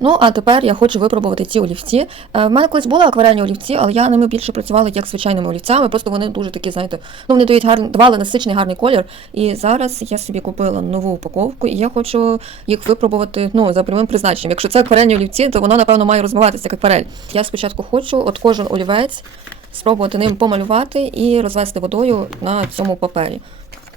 Ну, а тепер я хочу випробувати ці олівці. Е, В мене колись були акварельні олівці, але я ними більше працювала як звичайними олівцями. Просто вони дуже такі, знаєте, ну вони дають гарний, давали насичений гарний колір. І зараз я собі купила нову упаковку, і я хочу їх випробувати ну, за прямим призначенням. Якщо це акварельні олівці, то воно, напевно, має розвиватися як акварель. Я спочатку хочу от кожен олівець спробувати ним помалювати і розвести водою на цьому папері.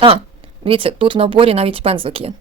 А, дивіться, тут в наборі навіть пензлик є.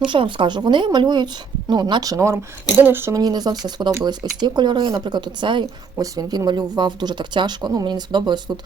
Ну, що я вам скажу? Вони малюють, ну, наче норм. Єдине, що мені не зовсім сподобались ось ці кольори, наприклад, оцей. Ось він, він малював дуже так тяжко. Ну, мені не сподобалось тут.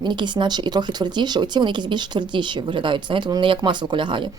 Він якийсь, наче і трохи твердіший. Оці вони якісь більш твердіші виглядають, знаєте, воно не як масло лягає.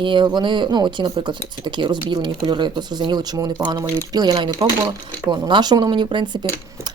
І вони, ну, оці, наприклад, це такі розбілені кольори, то зрозуміло, чому вони погано малюють піл. Я навіть не пробувала, бо ну на що воно мені, в принципі.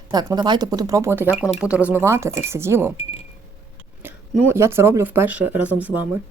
Так, ну давайте будемо пробувати, як воно буде розмивати це все діло. Ну, я це роблю вперше разом з вами.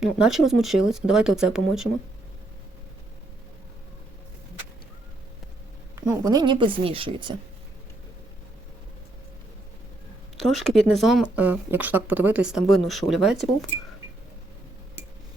Ну, наче розмочились. Давайте оце помочимо. Ну, вони ніби змішуються. Трошки під низом, е, якщо так подивитись, там видно, що олівець був.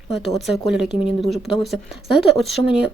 Давайте оцей колір, який мені не дуже подобався. Знаєте, от що мені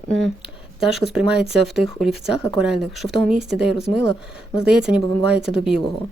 тяжко сприймається в тих олівцях акварельних, що в тому місці, де я розмила, воно здається, ніби вимивається до білого.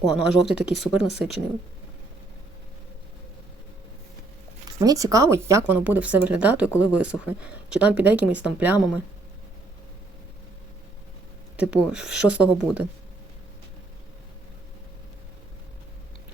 О, ну а жовтий такий супер насичений. Мені цікаво, як воно буде все виглядати, коли висохне. Чи там піде якимись там плямами. Типу, що з того буде?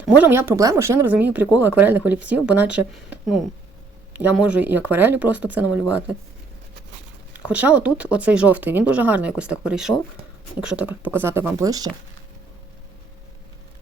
Може, моя проблема, що я не розумію приколу акварельних олівців, бо наче, ну, я можу і акварелі просто це намалювати. Хоча отут оцей жовтий, він дуже гарно якось так перейшов, якщо так показати вам ближче.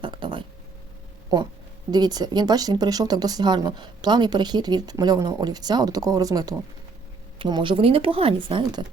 Так, давай. О, дивіться, він, бачите, він перейшов так досить гарно. Плавний перехід від мальованого олівця до такого розмитого. Ну, може, вони й непогані, знаєте?